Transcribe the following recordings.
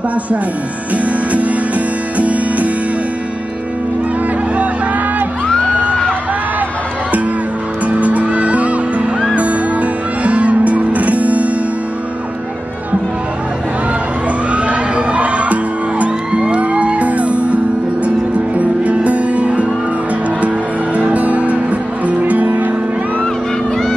bass drums.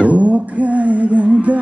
Oh, kaya ganda.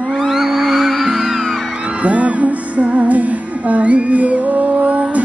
Ang iyong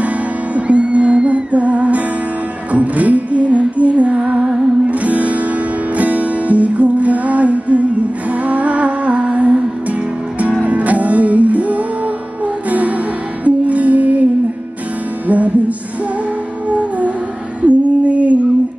mga mata Kumikinang-kinang Di ko maintindihan Ang iyong mga tingin Labis sa mga ningning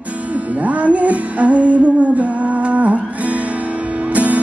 Langit ay bumaba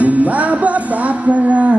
Bumababa pala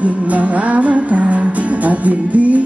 aking mga mata At hindi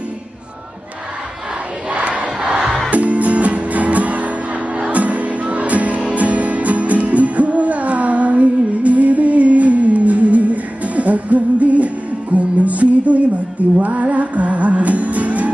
Ikaw lang iniibig At kung di kumbinsido'y magtiwala ka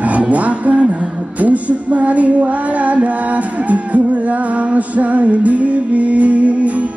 Hawakan ang puso't maniwala na Ikaw lang siyang inibig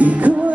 Ikaw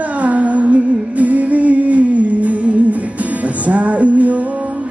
sa iyong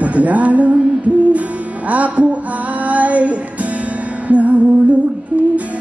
paglalambing Ako ay nahulog.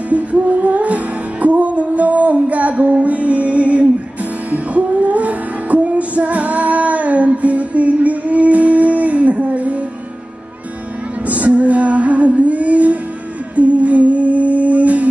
Di ko alam kung anong gagawin. Di ko alam kung saan titingin. Halik sa labi Tingin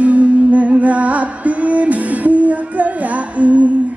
na natin. Di akalain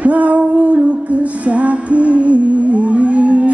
Mahulog ka sa'kin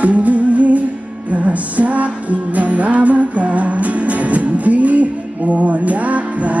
Tumingin ka sa aking mga mata At hindi mo na pa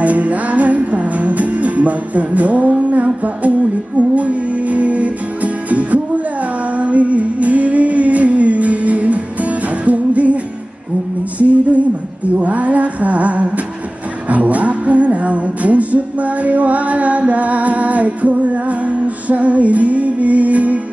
Magtanong ng paulit-ulit. Ikaw lang iibig At kung di kuminsido'y magtiwala ka Hawakan ang puso't maniwala na Ikaw lang siyang inibig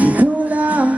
Ikaw lang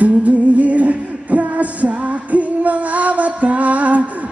Tumingin ka sa aking mga mata.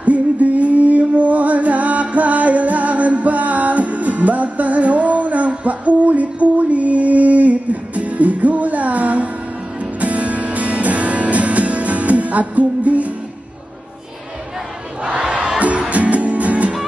Hindi mo na pa Magtanong ng paulit-ulit. Ikaw lang. At kung di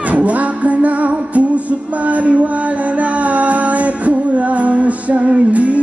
Hawakan ang puso't maniwala na Ikaw lang siyang ibig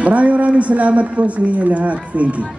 Maraming maraming salamat po sa inyo lahat. Thank you.